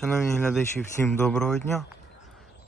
Шановні глядачі, всім доброго дня.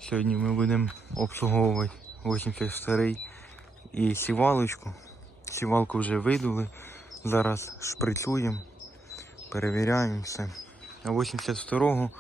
Сьогодні ми будемо обслуговувати 82 і сівалочку. Сівалку вже видули. Зараз шприцюємо, перевіряємо все. А 82-го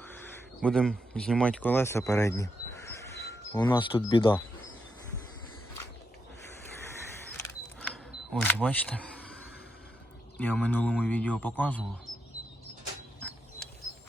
будемо знімати колеса передні. У нас тут біда. Ось бачите. Я в минулому відео показував.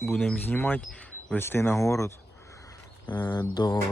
Будемо знімати, вести на город е, до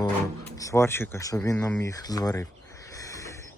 сварщика, щоб він нам їх зварив.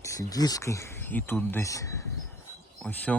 Ці диски і тут десь ось.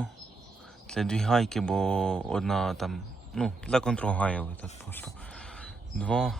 Це дві гайки, бо одна там, ну, для контролю гаяли так просто. Два.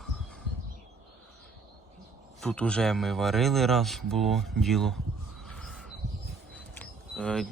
Тут уже ми варили раз було діло. Е,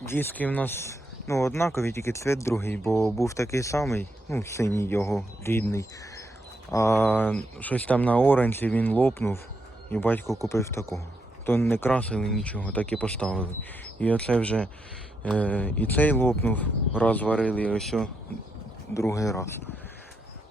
Диски в нас ну, однакові, тільки цвіт другий, бо був такий самий, ну, синій його рідний. А щось там на оранжі він лопнув і батько купив такого. То не красили нічого, так і поставили. І оце вже е, і цей лопнув, раз варили, і ось другий раз.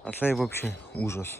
А цей взагалі ужас.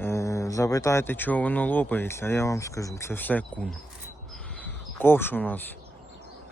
Е, запитайте, чого воно лопається, а я вам скажу, це все кун. Ковш у нас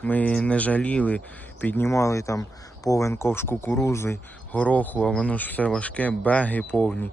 ми не жаліли, піднімали там повен ковш кукурузи, гороху, а воно ж все важке, беги повні,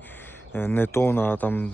е, не тона, а там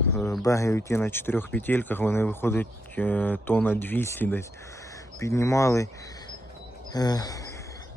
е, беги ті на чотирьох петельках, вони виходять е, тона 200 десь. Піднімали.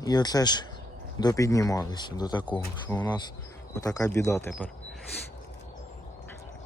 І оце ж допіднімалися до такого, що у нас отака біда тепер.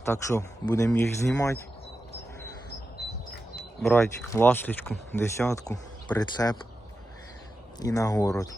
Так що будемо їх знімати брати ласточку, десятку, прицеп і на город.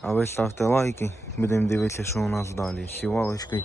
А ви ставте лайки, будемо дивитися, що у нас далі. З сівалочкою.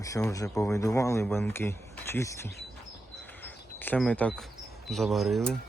Ось вже повидували, банки чисті. Це ми так заварили.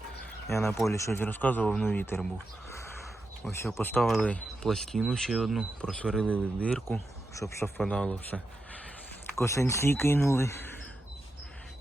Я на полі щось розказував, ну вітер був. Ось поставили пластину ще одну, просварили дирку, щоб совпадало все. Косинці кинули.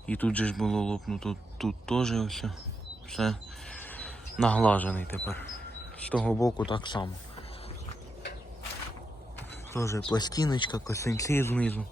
І тут же ж було лопнуто, тут теж все. Все наглажений тепер. З того боку так само. Теж пластиночка, косинці знизу.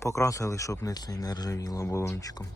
Покрасили, щоб не це не ржавіло балончиком.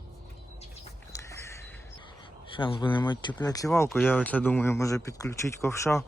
Зараз будемо відчіпляти сівалку. Я оце думаю, може підключити ковша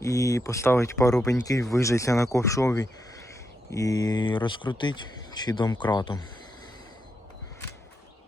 і поставити пару пеньків, вижитися на ковшові і розкрутити чи домкратом.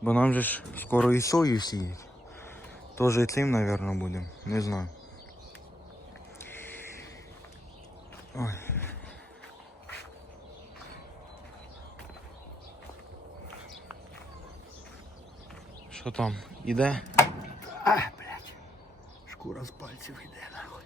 Бо нам же ж скоро і сою сіють. Тоже цим, мабуть, будемо. Не знаю. Ой. Що там? Іде? А, блядь. Шкура з пальців йде нахуй.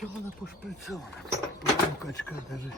Чого вона пошприцьована? Потім качка даже.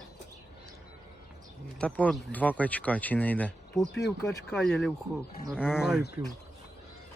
Та по два качка чи не йде. По пів качка єлі вхоп. Нажимаю пів.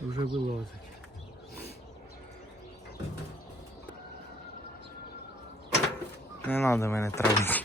Вже вилазить. Не треба мене травити.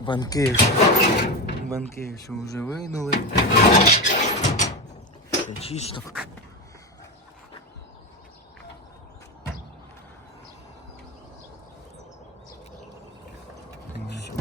Банки. Банки все вже вийнули. Чисто.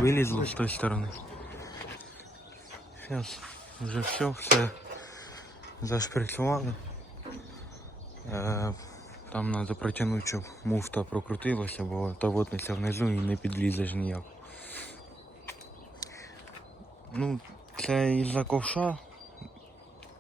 Вилізло з тої сторони. Зараз вже все, все зашприцювали. Е, Там треба протягнути, щоб муфта прокрутилася, бо та вотниця внизу і не підлізеш ніяк. Ну, це із-за ковша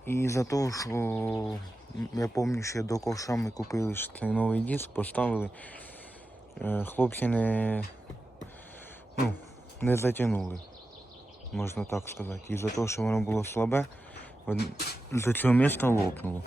і із-за того, що я пам'ятаю, що до ковша ми купили цей новий диск, поставили. Е, Хлопці не, не затягнули, можна так сказати. Із-за того, що воно було слабе, за цього міста лопнуло.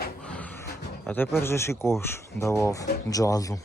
А тепер же і ковш давав джазу.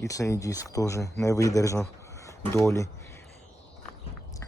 І цей диск теж не видержав долі.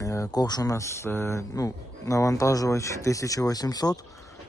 Е, Ковш у нас е, ну, навантажувач 1800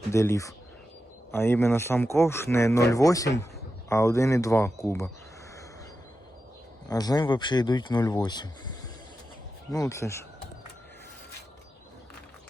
делів, а іменно сам ковш не 0,8, а 1,2 куба. А з ним взагалі йдуть 0,8. Ну це ж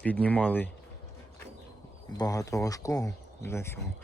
піднімали багато важкого за всього.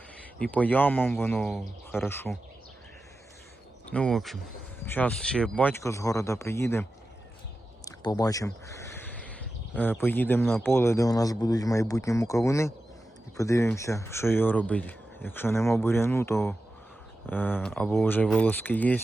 І по ямам воно хорошо. Ну, в общем, зараз ще батько з города приїде. Побачимо. Е, Поїдемо на поле, де у нас будуть в майбутньому кавуни. І подивимося, що його робити. Якщо нема буряну, то е, або вже волоски є.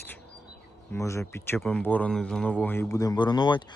Може підчепимо борони до нового і будемо боронувати.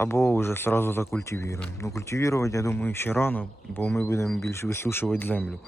Або вже сразу закультивіруємо. Ну культивувати, я думаю, ще рано, бо ми будемо більш висушувати землю.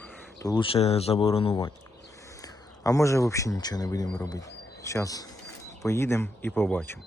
То лучше заборонувати. А може взагалі нічого не будемо робити. Зараз поїдемо і побачимо.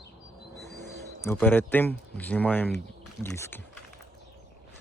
Ну перед тим знімаємо диски.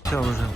Все вже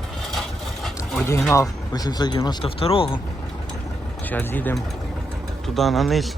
одігнав 892-го. Зараз їдемо туди на низ.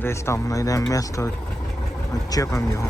Десь там знайдемо місце, відчепимо його.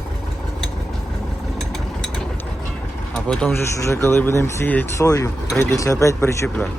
А потім же ж уже коли будемо сіяти сою, прийдеться опять причепляти.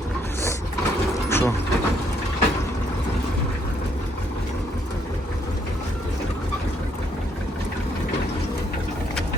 Що?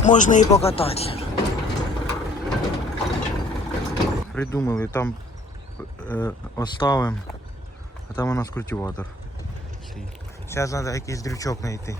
Можна і покататися. Придумали, там е, оставимо, а там у нас культиватор. Зараз треба якийсь дрючок знайти.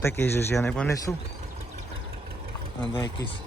Такий же ж я не понесу. Треба якийсь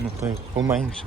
ну той поменше.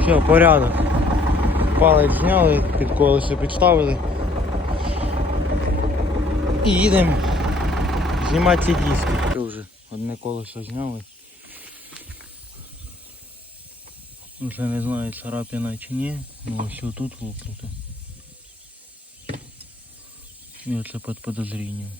Все, порядок. Палець зняли, під колесо підставили. І їдемо знімати ці диски. Це вже одне колесо зняли. Вже не знаю, царапина чи ні, ну ось тут лопнуто. І оце під подозрінням.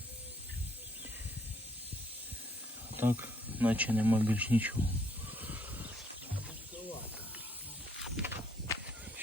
Так, наче нема більш нічого.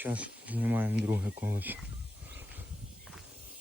Зараз знімаємо друге колесо.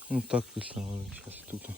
Ну так поставили зараз тут.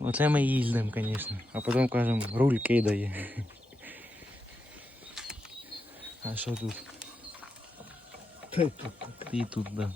Оце ми їздимо, звісно. А потім кажемо, руль кидає. А що тут? Та й тут. І тут, да.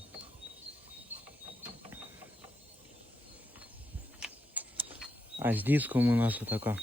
А з диском у нас отака.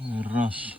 Раз,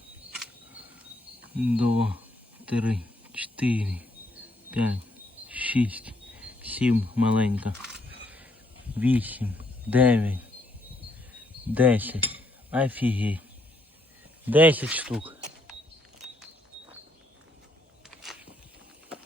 два, три, чотири, п'ять, шість, сім маленька. Вісім, дев'ять, десять. Офігеть. Десять штук.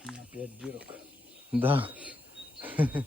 На п'ять дірок. Да.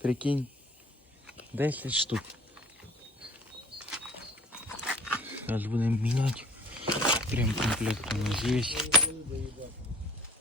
Прикинь. 10 штук. Сейчас будем менять. Прям комплект у нас есть.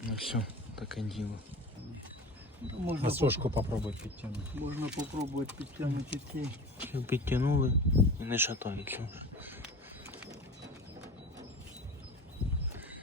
Ну все, так и дело. Ну, Можна, На сошку попробуй підтягнути. поп- можна попробувати підтягнути ті. Все підтягнули і не шатаються вже.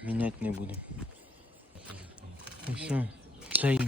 Міняти не будемо. І все. Цей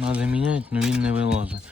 треба міняти, але він не вилазить.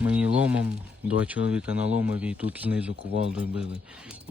Її ломом, два чоловіка на ломові, і тут знизу кувалдою били.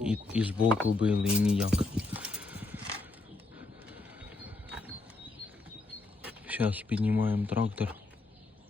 І, і збоку били, і ніяк. Зараз піднімаємо трактор,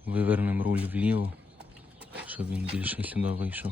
вивернемо руль вліво, щоб він більше сюди вийшов.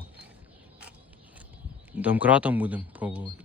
Домкратом будемо пробувати.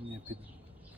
Ні, під,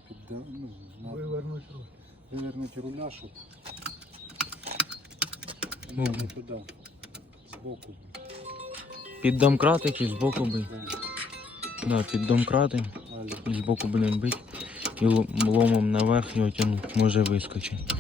під, ну, на, Вивернути руку. вивернути руля, щоб Ну. не туди, збоку. Під домкратик і збоку бий. Да, під домкратим Далі. і збоку будемо бити. І ломом наверх його тягнути, може вискочити.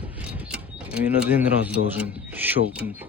Він один раз должен щелкнути.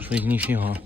Щось ніфіга.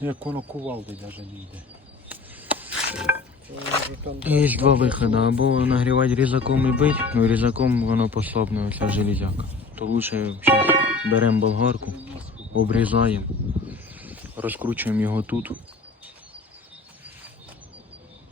Як воно кувалди навіть не йде. Є два виходи. Або нагрівати різаком і бить, ну різаком воно послабне оця железяка. То лучше беремо болгарку, обрізаємо, розкручуємо його тут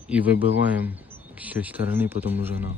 і вибиваємо з цієї сторони, потім уже на.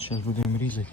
Зараз будемо різати,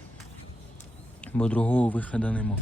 бо другого виходу нема.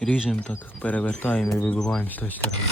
Ріжемо так, перевертаємо і вибиваємо з тієї сторони.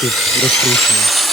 Тут розкручуємо.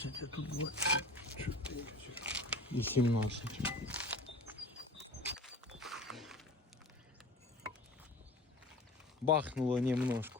17, а тут 24. І 17. Бахнуло немножко.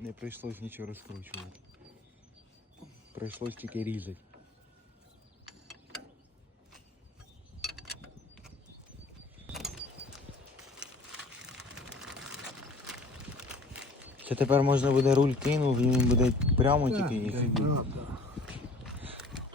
Не прийшлось нічого розкручувати. Прийшлось тільки різати. Це тепер можна буде руль кинув і він буде прямо тільки.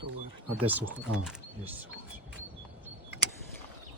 Товар. А де сухо? А, є сухо.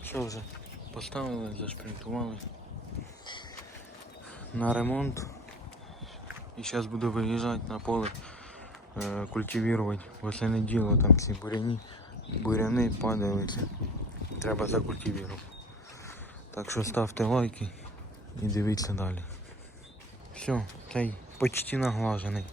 Що вже? Поставили, зашпринтували на ремонт. І зараз буду виїжджати на поле, е, культивувати. Восени діло там ці буряні, буряни падали. Це. Треба закультивувати. Так що ставте лайки і дивіться далі. Все, цей почти наглажений.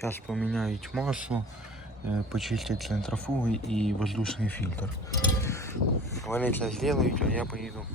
Зараз поміняють масло, е, почистять центрофуги і воздушний фільтр. Вони це зроблять, а я поїду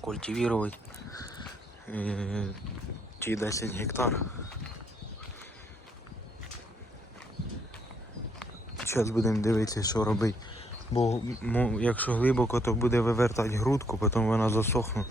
культивувати е, ті 10 гектар. Зараз будемо дивитися, що робити. Бо мо- якщо глибоко, то буде вивертати грудку, потім вона засохне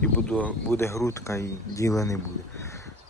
і буде, буде грудка і діла не буде.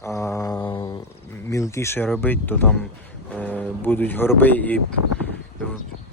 А мілкіше робити, то там е, будуть горби і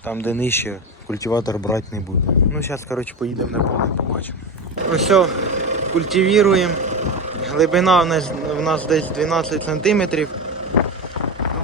там, де нижче, культиватор брати не буде. Ну, зараз, коротше, поїдемо на поле, побачимо. Ось все, культивуємо. Глибина в нас, в нас десь 12 см. Ну,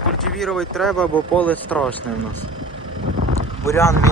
культивувати треба, бо поле страшне в нас. Бурян він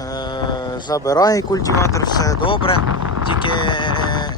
е, забирає культиватор, все добре. Тільки е,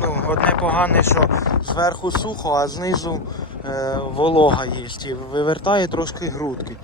ну, одне погане, що зверху сухо, а знизу е, волога є. І вивертає трошки грудки.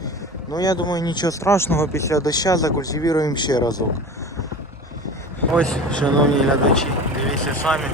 Ну я думаю нічого страшного, після доща закультивуємо ще разок. Ось, шановні глядачі, дивіться самі.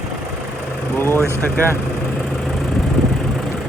Було ось таке.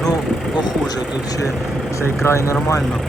Ну, похуже, тут ще цей край нормально,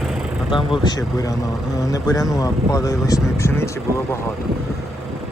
а там взагалі буряна. е, Не буряну, а падайлочної пшениці було багато.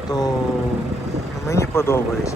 То мені подобається.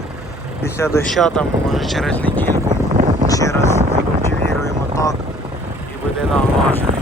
Після доща там може через недільку ще раз закультивуємо так і буде наглажений.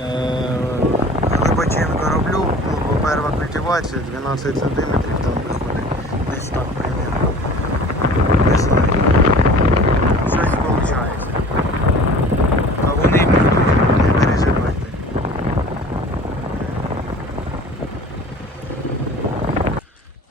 Е, Глибоченко роблю, ну, перша культивація 12 см там виходить десь так примерно. Не знаю. Щось виходить. А вони не переживайте.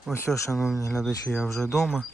Ось, все, шановні глядачі, я вже вдома.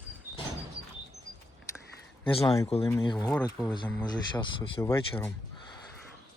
Не знаю, коли ми їх в город повеземо, може зараз ось вечором.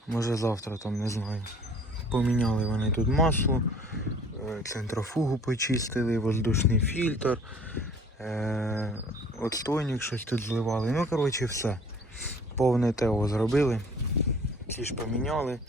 Може завтра там не знаю. Поміняли вони тут масло, е, центрофугу почистили, воздушний фільтр, е, отстойник щось тут зливали. Ну, коротше, все. Повне ТО зробили. Ці ж поміняли.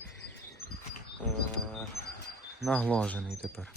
Е, наглажений тепер.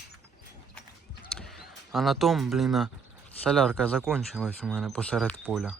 А на том, блін, солярка закончилась у мене посеред поля.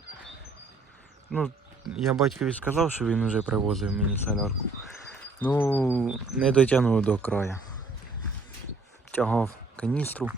Ну, я батькові сказав, що він вже привозив мені солярку. Ну, не дотягнув до краю. Тягав каністру.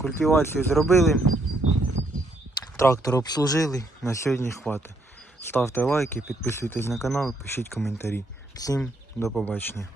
Культивацію зробили. Трактор обслужили. На сьогодні хватить. Ставте лайки, підписуйтесь на канал, пишіть коментарі. Всім до побачення.